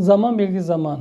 Zaman bilgi zaman.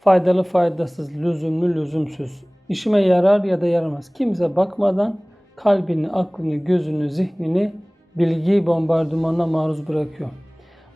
Faydalı faydasız, lüzumlu lüzumsuz. İşime yarar ya da yaramaz. Kimse bakmadan kalbini, aklını, gözünü, zihnini bilgi bombardımanına maruz bırakıyor.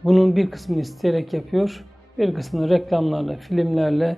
Bunun bir kısmını isteyerek yapıyor, bir kısmını reklamlarla, filmlerle,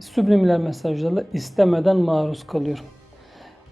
subliminal mesajlarla istemeden maruz kalıyor.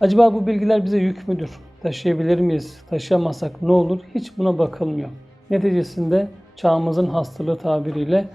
Acaba bu bilgiler bize yük müdür? Taşıyabilir miyiz? Taşıyamazsak ne olur? Hiç buna bakılmıyor. Neticesinde çağımızın hastalığı tabiriyle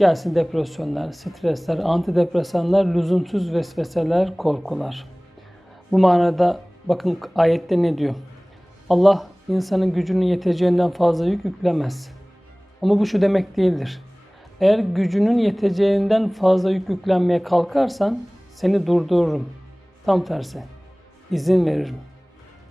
gelsin depresyonlar, stresler, antidepresanlar, lüzumsuz vesveseler, korkular. Bu manada bakın ayette ne diyor? Allah insanın gücünün yeteceğinden fazla yük yüklemez. Ama bu şu demek değildir. Eğer gücünün yeteceğinden fazla yük yüklenmeye kalkarsan seni durdururum. Tam tersi. izin veririm.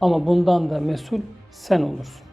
Ama bundan da mesul sen olursun.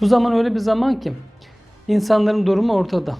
Bu zaman öyle bir zaman ki insanların durumu ortada.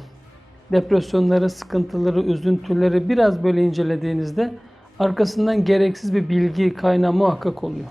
Depresyonları, sıkıntıları, üzüntüleri biraz böyle incelediğinizde arkasından gereksiz bir bilgi kaynağı muhakkak oluyor.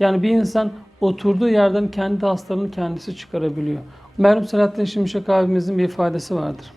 Yani bir insan oturduğu yerden kendi hastalığını kendisi çıkarabiliyor. Merhum Selahattin Şimşek abimizin bir ifadesi vardır.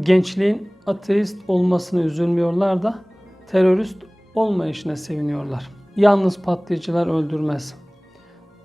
Gençliğin ateist olmasını üzülmüyorlar da terörist olmayışına seviniyorlar. Yalnız patlayıcılar öldürmez.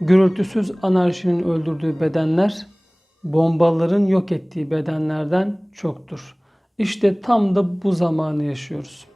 Gürültüsüz anarşinin öldürdüğü bedenler bombaların yok ettiği bedenlerden çoktur. İşte tam da bu zamanı yaşıyoruz.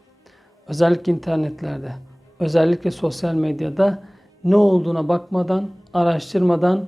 Özellikle internetlerde, özellikle sosyal medyada ne olduğuna bakmadan, araştırmadan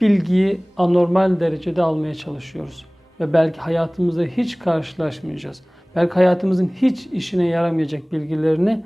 bilgiyi anormal derecede almaya çalışıyoruz. Ve belki hayatımızda hiç karşılaşmayacağız. Belki hayatımızın hiç işine yaramayacak bilgilerini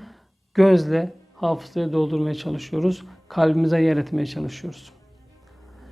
gözle, hafızaya doldurmaya çalışıyoruz. Kalbimize yer etmeye çalışıyoruz.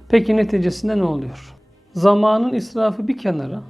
Peki neticesinde ne oluyor? Zamanın israfı bir kenara,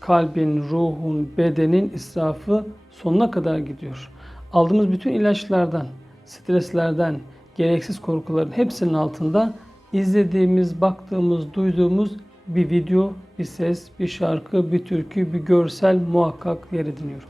kalbin, ruhun, bedenin israfı sonuna kadar gidiyor. Aldığımız bütün ilaçlardan, streslerden, gereksiz korkuların hepsinin altında izlediğimiz, baktığımız, duyduğumuz bir video, bir ses, bir şarkı, bir türkü, bir görsel muhakkak yer ediniyor.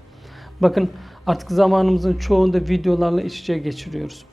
Bakın artık zamanımızın çoğunda videolarla iç içe geçiriyoruz.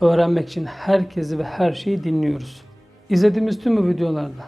Öğrenmek için herkesi ve her şeyi dinliyoruz. İzlediğimiz tüm bu videolarda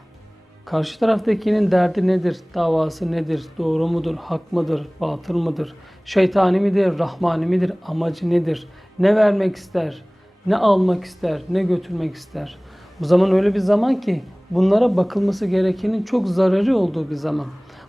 karşı taraftakinin derdi nedir, davası nedir, doğru mudur, hak mıdır, batıl mıdır, şeytani midir, rahmani midir, amacı nedir, ne vermek ister, ne almak ister, ne götürmek ister. Bu zaman öyle bir zaman ki bunlara bakılması gerekenin çok zararı olduğu bir zaman.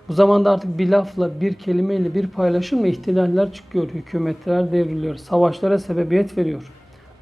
Bu zamanda artık bir lafla, bir kelimeyle, bir paylaşımla ihtilaller çıkıyor, hükümetler devriliyor, savaşlara sebebiyet veriyor.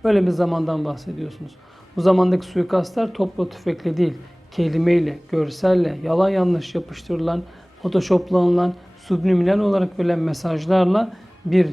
Böyle bir zamandan bahsediyorsunuz. Bu zamandaki suikastlar topla tüfekle değil, kelimeyle, görselle, yalan yanlış yapıştırılan, photoshoplanılan, subliminal olarak verilen mesajlarla bir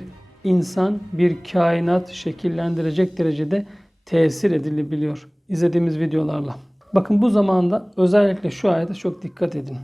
insan, bir kainat şekillendirecek derecede tesir edilebiliyor izlediğimiz videolarla. Bakın bu zamanda özellikle şu ayete çok dikkat edin.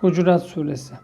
Hucurat suresi.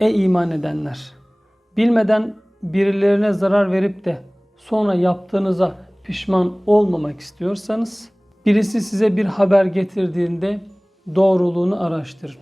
Ey iman edenler! Bilmeden birilerine zarar verip de sonra yaptığınıza pişman olmamak istiyorsanız birisi size bir haber getirdiğinde doğruluğunu araştırın.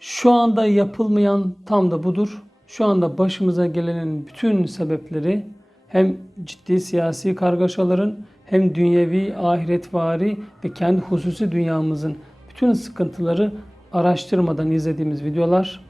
Şu anda yapılmayan tam da budur. Şu anda başımıza gelenin bütün sebepleri hem ciddi siyasi kargaşaların hem dünyevi, ahiretvari ve kendi hususi dünyamızın bütün sıkıntıları araştırmadan izlediğimiz videolar,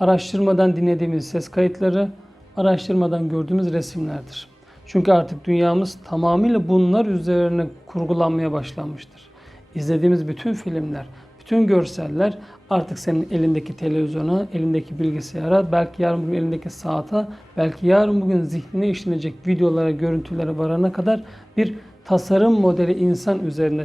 araştırmadan dinlediğimiz ses kayıtları, araştırmadan gördüğümüz resimlerdir. Çünkü artık dünyamız tamamıyla bunlar üzerine kurgulanmaya başlanmıştır. İzlediğimiz bütün filmler, bütün görseller artık senin elindeki televizyona, elindeki bilgisayara, belki yarın bugün elindeki saate, belki yarın bugün zihnine işlenecek videolara, görüntülere varana kadar bir tasarım modeli insan üzerinde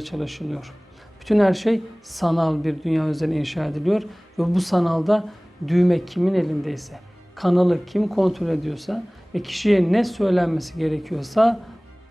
çalışılıyor. Bütün her şey sanal bir dünya üzerine inşa ediliyor ve bu sanalda düğme kimin elindeyse, kanalı kim kontrol ediyorsa ve kişiye ne söylenmesi gerekiyorsa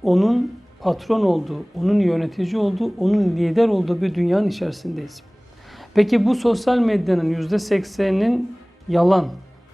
onun patron olduğu, onun yönetici olduğu, onun lider olduğu bir dünyanın içerisindeyiz. Peki bu sosyal medyanın %80'inin yalan,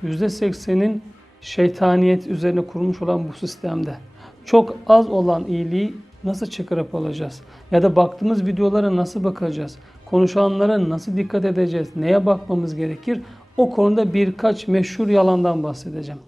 %80'inin şeytaniyet üzerine kurmuş olan bu sistemde çok az olan iyiliği nasıl çıkarıp alacağız? Ya da baktığımız videolara nasıl bakacağız? Konuşanlara nasıl dikkat edeceğiz? Neye bakmamız gerekir? O konuda birkaç meşhur yalandan bahsedeceğim.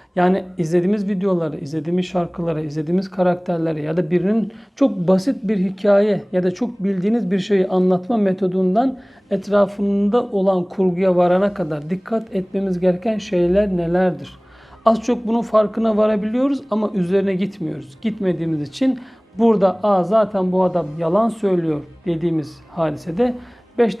Yani izlediğimiz videoları, izlediğimiz şarkıları, izlediğimiz karakterleri ya da birinin çok basit bir hikaye ya da çok bildiğiniz bir şeyi anlatma metodundan etrafında olan kurguya varana kadar dikkat etmemiz gereken şeyler nelerdir? Az çok bunun farkına varabiliyoruz ama üzerine gitmiyoruz. Gitmediğimiz için burada Aa zaten bu adam yalan söylüyor dediğimiz hadisede 5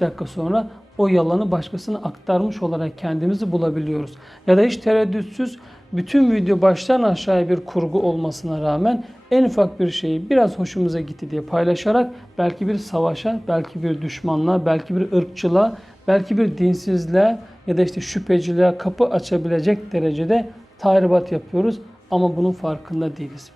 dakika sonra o yalanı başkasına aktarmış olarak kendimizi bulabiliyoruz. Ya da hiç tereddütsüz bütün video baştan aşağıya bir kurgu olmasına rağmen en ufak bir şeyi biraz hoşumuza gitti diye paylaşarak belki bir savaşa, belki bir düşmanlığa, belki bir ırkçılığa, belki bir dinsizliğe ya da işte şüpheciliğe kapı açabilecek derecede tahribat yapıyoruz ama bunun farkında değiliz.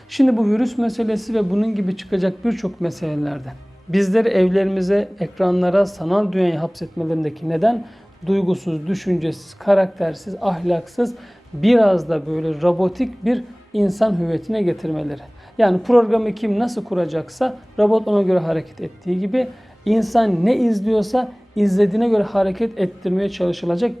Şimdi bu virüs meselesi ve bunun gibi çıkacak birçok meselelerde bizleri evlerimize, ekranlara, sanal dünyaya hapsetmelerindeki neden duygusuz, düşüncesiz, karaktersiz, ahlaksız, biraz da böyle robotik bir insan hüviyetine getirmeleri. Yani programı kim nasıl kuracaksa robot ona göre hareket ettiği gibi insan ne izliyorsa izlediğine göre hareket ettirmeye çalışılacak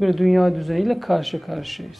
bir dünya düzeniyle karşı karşıyayız.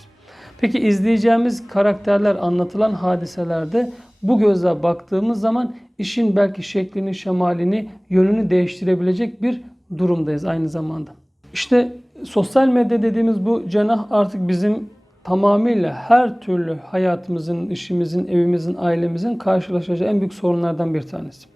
Peki izleyeceğimiz karakterler anlatılan hadiselerde bu gözle baktığımız zaman işin belki şeklini, şemalini, yönünü değiştirebilecek bir durumdayız aynı zamanda. İşte sosyal medya dediğimiz bu cenah artık bizim tamamıyla her türlü hayatımızın, işimizin, evimizin, ailemizin karşılaşacağı en büyük sorunlardan bir tanesi.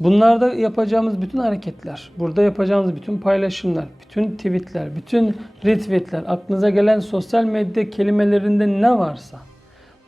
Bunlarda yapacağımız bütün hareketler, burada yapacağımız bütün paylaşımlar, bütün tweetler, bütün retweetler, aklınıza gelen sosyal medya kelimelerinde ne varsa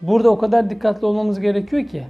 burada o kadar dikkatli olmamız gerekiyor ki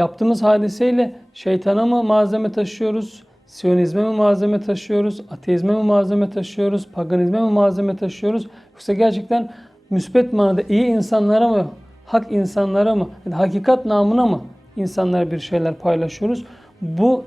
yaptığımız hadiseyle şeytana mı malzeme taşıyoruz, Siyonizme mi malzeme taşıyoruz, ateizme mi malzeme taşıyoruz, paganizme mi malzeme taşıyoruz yoksa gerçekten müspet manada iyi insanlara mı, hak insanlara mı, yani hakikat namına mı insanlara bir şeyler paylaşıyoruz? Bu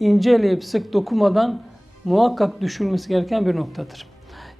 inceleyip sık dokumadan muhakkak düşülmesi gereken bir noktadır.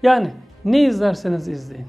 Yani ne izlerseniz izleyin.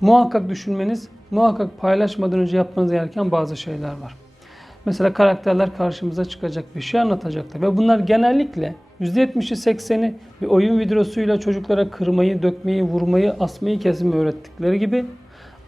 Muhakkak düşünmeniz, muhakkak paylaşmadan önce yapmanız gereken bazı şeyler var. Mesela karakterler karşımıza çıkacak bir şey anlatacaklar ve bunlar genellikle %70'i 80'i bir oyun videosuyla çocuklara kırmayı, dökmeyi, vurmayı, asmayı, kesmeyi öğrettikleri gibi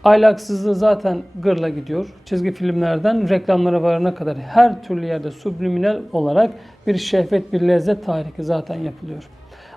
ahlaksızlığı zaten gırla gidiyor. Çizgi filmlerden reklamlara varana kadar her türlü yerde subliminal olarak bir şehvet, bir lezzet tahriki zaten yapılıyor.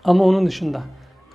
Ama onun dışında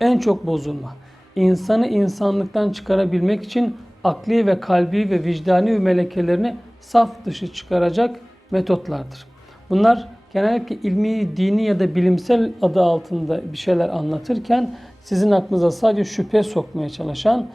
en çok bozulma, insanı insanlıktan çıkarabilmek için akli ve kalbi ve vicdani melekelerini saf dışı çıkaracak metotlardır. Bunlar genellikle ilmi, dini ya da bilimsel adı altında bir şeyler anlatırken sizin aklınıza sadece şüphe sokmaya çalışan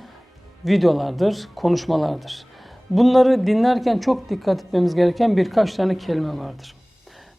videolardır, konuşmalardır. Bunları dinlerken çok dikkat etmemiz gereken birkaç tane kelime vardır.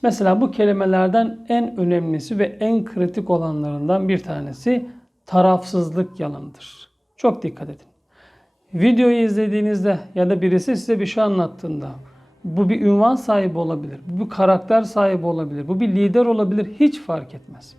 Mesela bu kelimelerden en önemlisi ve en kritik olanlarından bir tanesi tarafsızlık yalanıdır. Çok dikkat edin. Videoyu izlediğinizde ya da birisi size bir şey anlattığında bu bir ünvan sahibi olabilir, bu bir karakter sahibi olabilir, bu bir lider olabilir hiç fark etmez.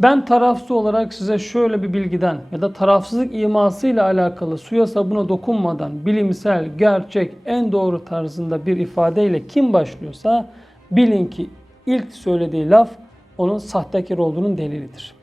Ben tarafsız olarak size şöyle bir bilgiden ya da tarafsızlık imasıyla alakalı suya sabuna dokunmadan bilimsel, gerçek, en doğru tarzında bir ifadeyle kim başlıyorsa bilin ki ilk söylediği laf onun sahtekar olduğunun delilidir.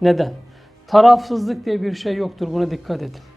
Neden? Tarafsızlık diye bir şey yoktur. Buna dikkat edin.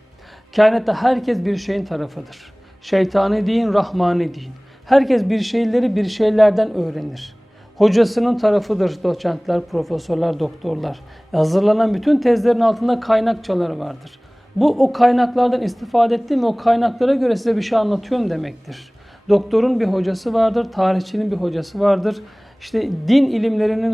Kainatta herkes bir şeyin tarafıdır. Şeytani deyin, rahmani deyin. Herkes bir şeyleri bir şeylerden öğrenir. Hocasının tarafıdır doçentler, profesörler, doktorlar. Hazırlanan bütün tezlerin altında kaynakçaları vardır. Bu o kaynaklardan istifade ettiğim o kaynaklara göre size bir şey anlatıyorum demektir. Doktorun bir hocası vardır, tarihçinin bir hocası vardır. İşte din ilimlerinin,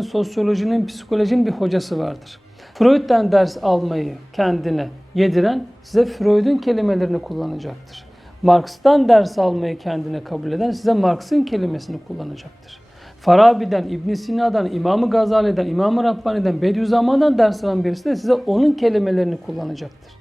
sosyolojinin, psikolojinin bir hocası vardır. Freud'den ders almayı kendine yediren size Freud'un kelimelerini kullanacaktır. Marx'tan ders almayı kendine kabul eden size Marx'ın kelimesini kullanacaktır. Farabi'den, İbn Sina'dan, İmam-ı Gazali'den, İmam-ı Rabbani'den, Bediüzzaman'dan ders alan birisi de size onun kelimelerini kullanacaktır.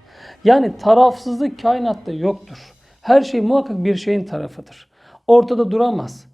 Yani tarafsızlık kainatta yoktur. Her şey muhakkak bir şeyin tarafıdır. Ortada duramaz.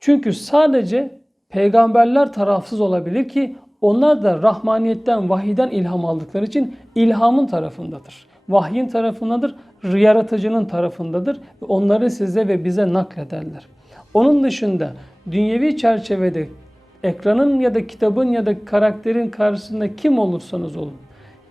Çünkü sadece peygamberler tarafsız olabilir ki onlar da rahmaniyetten, vahiden ilham aldıkları için ilhamın tarafındadır. Vahyin tarafındadır, yaratıcının tarafındadır. Onları size ve bize naklederler. Onun dışında dünyevi çerçevede ekranın ya da kitabın ya da karakterin karşısında kim olursanız olun.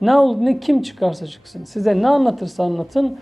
Ne ol ne kim çıkarsa çıksın. Size ne anlatırsa anlatın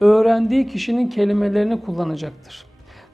öğrendiği kişinin kelimelerini kullanacaktır.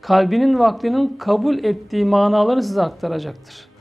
Kalbinin ve aklının kabul ettiği manaları size aktaracaktır.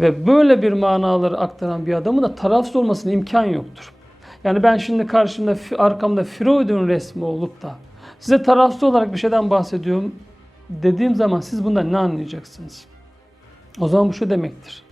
Ve böyle bir manaları aktaran bir adamın da tarafsız olmasına imkan yoktur. Yani ben şimdi karşımda, arkamda Freud'un resmi olup da size tarafsız olarak bir şeyden bahsediyorum dediğim zaman siz bundan ne anlayacaksınız? O zaman bu şu demektir.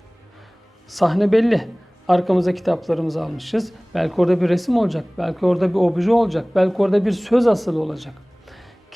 Sahne belli. Arkamıza kitaplarımızı almışız. Belki orada bir resim olacak. Belki orada bir obje olacak. Belki orada bir söz asılı olacak.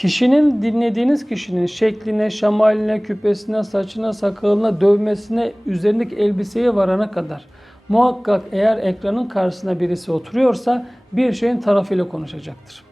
Kişinin dinlediğiniz kişinin şekline, şemaline, küpesine, saçına, sakalına, dövmesine, üzerindeki elbiseye varana kadar muhakkak eğer ekranın karşısına birisi oturuyorsa bir şeyin tarafıyla konuşacaktır.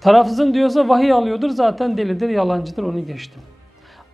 Tarafsızın diyorsa vahiy alıyordur zaten delidir, yalancıdır onu geçtim.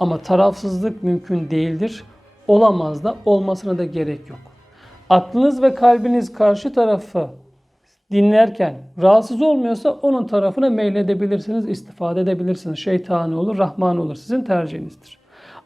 Ama tarafsızlık mümkün değildir. Olamaz da olmasına da gerek yok. Aklınız ve kalbiniz karşı tarafı dinlerken rahatsız olmuyorsa onun tarafına meyledebilirsiniz, istifade edebilirsiniz. Şeytani olur, rahman olur. Sizin tercihinizdir.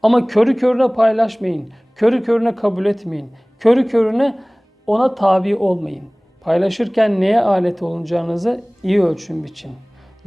Ama körü körüne paylaşmayın. Körü körüne kabul etmeyin. Körü körüne ona tabi olmayın. Paylaşırken neye alet olacağınızı iyi ölçün biçin.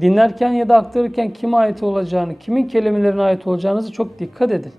Dinlerken ya da aktarırken kime ait olacağını, kimin kelimelerine ait olacağınızı çok dikkat edin.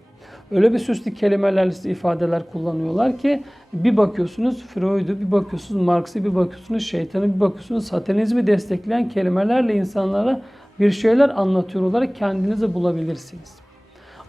Öyle bir süslü kelimeler, ifadeler kullanıyorlar ki bir bakıyorsunuz Freud'u, bir bakıyorsunuz Marx'ı, bir bakıyorsunuz şeytanı, bir bakıyorsunuz satanizmi destekleyen kelimelerle insanlara bir şeyler anlatıyor olarak kendinizi bulabilirsiniz.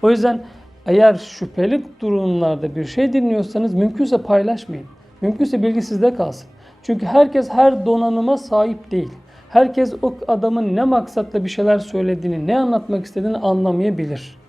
O yüzden eğer şüpheli durumlarda bir şey dinliyorsanız mümkünse paylaşmayın. Mümkünse bilgi sizde kalsın. Çünkü herkes her donanıma sahip değil. Herkes o adamın ne maksatla bir şeyler söylediğini, ne anlatmak istediğini anlamayabilir.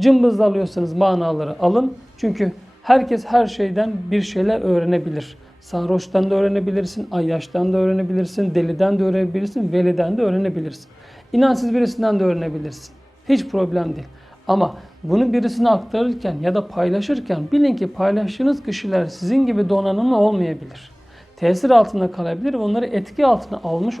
Cımbızla alıyorsanız manaları alın. Çünkü herkes her şeyden bir şeyler öğrenebilir. Sarhoştan da öğrenebilirsin, ayyaştan da öğrenebilirsin, deliden de öğrenebilirsin, veliden de öğrenebilirsin. İnansız birisinden de öğrenebilirsin. Hiç problem değil. Ama bunu birisine aktarırken ya da paylaşırken bilin ki paylaştığınız kişiler sizin gibi donanımlı olmayabilir. Tesir altında kalabilir ve onları etki altına almış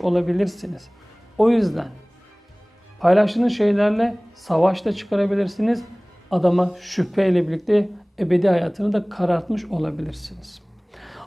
olabilirsiniz. O yüzden paylaştığınız şeylerle savaşta çıkarabilirsiniz. Adama şüpheyle birlikte ebedi hayatını da karartmış olabilirsiniz.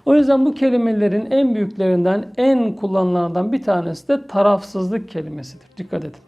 O yüzden bu kelimelerin en büyüklerinden, en kullanılanlardan bir tanesi de tarafsızlık kelimesidir. Dikkat edin.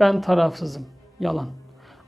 Ben tarafsızım. Yalan.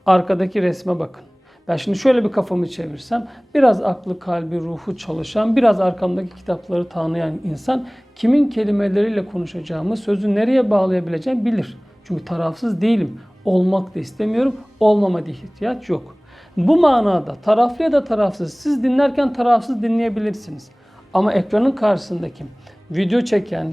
Arkadaki resme bakın. Ben şimdi şöyle bir kafamı çevirsem biraz aklı, kalbi, ruhu çalışan, biraz arkamdaki kitapları tanıyan insan kimin kelimeleriyle konuşacağımı, sözü nereye bağlayabileceğimi bilir. Çünkü tarafsız değilim. Olmak da istemiyorum. Olmama da ihtiyaç yok. Bu manada taraflı ya da tarafsız siz dinlerken tarafsız dinleyebilirsiniz. Ama ekranın karşısındaki video çeken,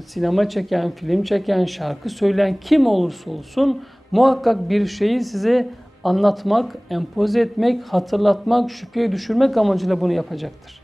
sinema çeken, film çeken, şarkı söyleyen kim olursa olsun muhakkak bir şeyi size anlatmak, empoze etmek, hatırlatmak, şüpheye düşürmek amacıyla bunu yapacaktır.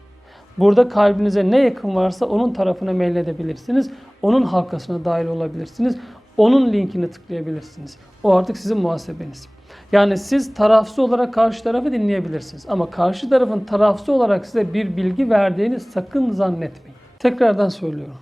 Burada kalbinize ne yakın varsa onun tarafına meyledebilirsiniz. Onun halkasına dahil olabilirsiniz. Onun linkini tıklayabilirsiniz. O artık sizin muhasebeniz. Yani siz tarafsız olarak karşı tarafı dinleyebilirsiniz. Ama karşı tarafın tarafsız olarak size bir bilgi verdiğini sakın zannetmeyin. Tekrardan söylüyorum.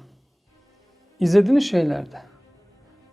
İzlediğiniz şeylerde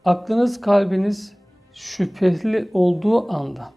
aklınız, kalbiniz şüpheli olduğu anda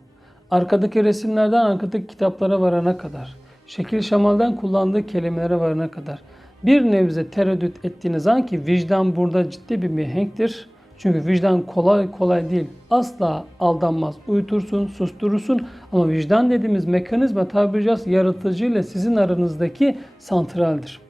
arkadaki resimlerden arkadaki kitaplara varana kadar, şekil şamaldan kullandığı kelimelere varana kadar bir nebze tereddüt ettiğiniz an ki vicdan burada ciddi bir mihenktir. Çünkü vicdan kolay kolay değil. Asla aldanmaz. Uyutursun, susturursun. Ama vicdan dediğimiz mekanizma tabiri caizse yaratıcıyla sizin aranızdaki santraldir.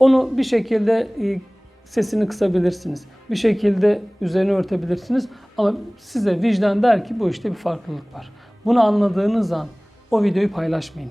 Onu bir şekilde e, sesini kısabilirsiniz. Bir şekilde üzerine örtebilirsiniz. Ama size vicdan der ki bu işte bir farklılık var. Bunu anladığınız an o videoyu paylaşmayın.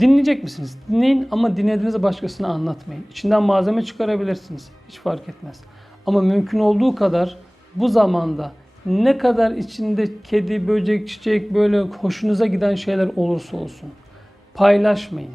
Dinleyecek misiniz? Dinleyin ama dinlediğinizi başkasına anlatmayın. İçinden malzeme çıkarabilirsiniz. Hiç fark etmez. Ama mümkün olduğu kadar bu zamanda ne kadar içinde kedi, böcek, çiçek böyle hoşunuza giden şeyler olursa olsun paylaşmayın.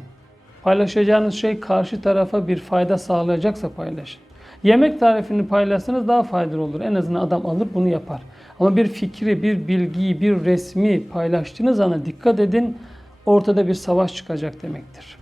Paylaşacağınız şey karşı tarafa bir fayda sağlayacaksa paylaşın. Yemek tarifini paylaşsanız daha faydalı olur. En azından adam alır bunu yapar. Ama bir fikri, bir bilgiyi, bir resmi paylaştığınız ana dikkat edin. Ortada bir savaş çıkacak demektir.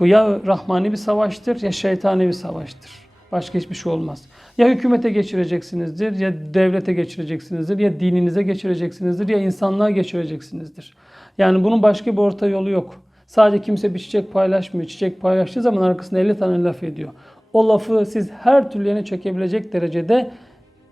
Bu ya rahmani bir savaştır ya şeytani bir savaştır. Başka hiçbir şey olmaz. Ya hükümete geçireceksinizdir, ya devlete geçireceksinizdir, ya dininize geçireceksinizdir, ya insanlığa geçireceksinizdir. Yani bunun başka bir orta yolu yok. Sadece kimse bir çiçek paylaşmıyor. Çiçek paylaştığı zaman arkasında 50 tane laf ediyor. O lafı siz her türlü yerine çekebilecek derecede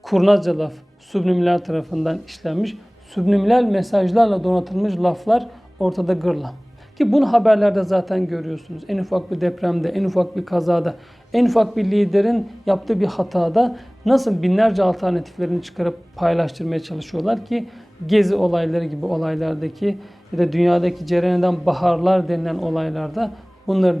kurnazca laf, subliminal tarafından işlenmiş. Subliminal mesajlarla donatılmış laflar ortada gırla. Ki bunu haberlerde zaten görüyorsunuz. En ufak bir depremde, en ufak bir kazada, en ufak bir liderin yaptığı bir hatada nasıl binlerce alternatiflerini çıkarıp paylaştırmaya çalışıyorlar ki gezi olayları gibi olaylardaki ya da dünyadaki cereyan eden baharlar denilen olaylarda bunların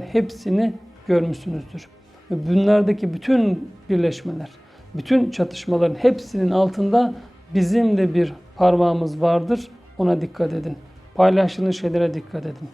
hepsini görmüşsünüzdür. Ve bunlardaki bütün birleşmeler, bütün çatışmaların hepsinin altında bizim de bir parmağımız vardır. Ona dikkat edin. Paylaştığınız şeylere dikkat edin.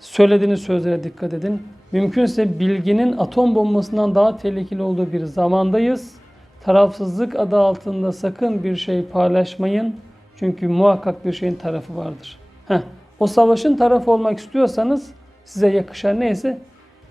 Söylediğiniz sözlere dikkat edin. Mümkünse bilginin atom bombasından daha tehlikeli olduğu bir zamandayız. Tarafsızlık adı altında sakın bir şey paylaşmayın. Çünkü muhakkak bir şeyin tarafı vardır. Heh, o savaşın tarafı olmak istiyorsanız size yakışan neyse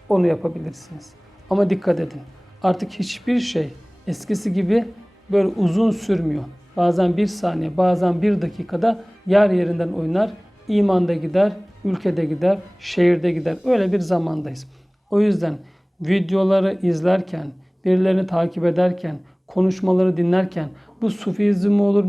onu yapabilirsiniz. Ama dikkat edin. Artık hiçbir şey eskisi gibi böyle uzun sürmüyor. Bazen bir saniye, bazen bir dakikada yer yerinden oynar. İmanda gider, ülkede gider, şehirde gider. Öyle bir zamandayız. O yüzden videoları izlerken, birilerini takip ederken, konuşmaları dinlerken bu sufizm olur,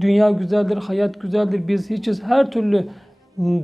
dünya güzeldir, hayat güzeldir, biz hiçiz. Her türlü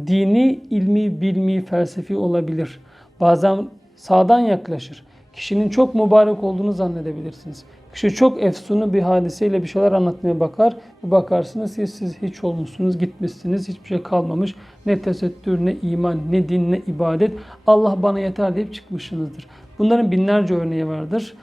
dini, ilmi, bilmi, felsefi olabilir. Bazen sağdan yaklaşır. Kişinin çok mübarek olduğunu zannedebilirsiniz. Kişi çok efsunu bir hadiseyle bir şeyler anlatmaya bakar. Bir bakarsınız siz, siz hiç olmuşsunuz, gitmişsiniz, hiçbir şey kalmamış. Ne tesettür, ne iman, ne din, ne ibadet. Allah bana yeter deyip çıkmışsınızdır. Bunların binlerce örneği vardır.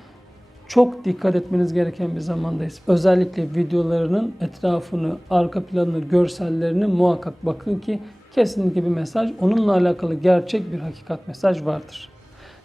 Çok dikkat etmeniz gereken bir zamandayız. Özellikle videolarının etrafını, arka planını, görsellerini muhakkak bakın ki kesinlikle bir mesaj, onunla alakalı gerçek bir hakikat mesaj vardır.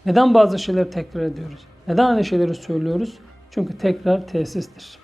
Neden bazı şeyleri tekrar ediyoruz? Neden aynı şeyleri söylüyoruz? Çünkü tekrar tesistir.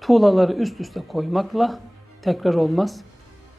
Tuğlaları üst üste koymakla tekrar olmaz,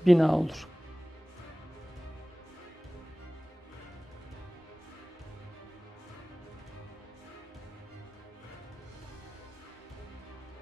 bina olur.